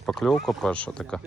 Покльовка перша така.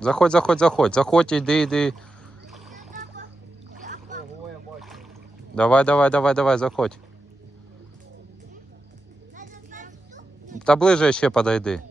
Заходь, заходь, заходь, заходь, іди, іди. Давай, давай, давай, давай, заходь. Та ближе ще подойди.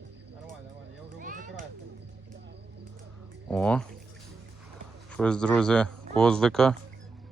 О. Щось, друзі, козлика.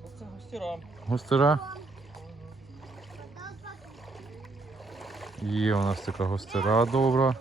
Оце густіра. Густира. Є у нас така густира добра.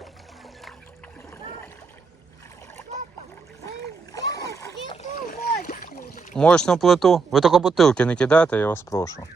Мощну плиту. Ви тільки бутилки не кидайте, я вас прошу. Он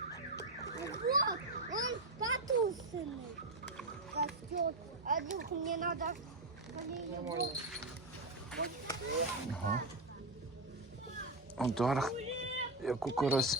потушенный костер. А Люк, мне надо Ага. Удар. Як у карась.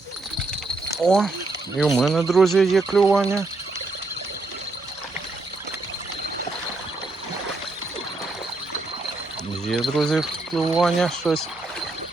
О, і у мене, друзі, є клювання. Є, друзі, клювання, щось.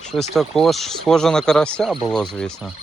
Щось також схоже на карася було, звісно.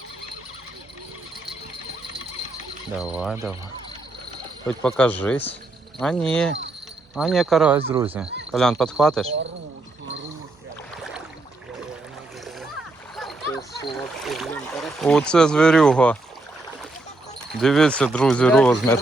Давай, давай. Хоч покажись. А ні. А ні, карась, друзі. Колян, підхватиш? Оце звірюга. Дивіться, друзі, розмір.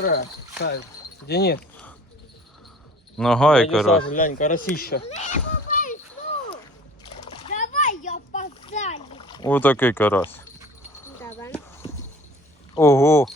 Нет? Нога і карась. Глянь, карасища. Давай я посадю. Отакий карась. Давай. Ого.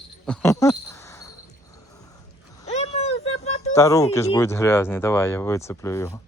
Та руки ж будуть грязні. Давай, я вицеплю його.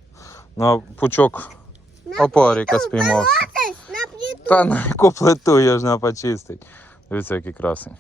Ну, а пучок опаріка спіймав. Та на яку плиту я ж на почистить. Дивіться, який красень.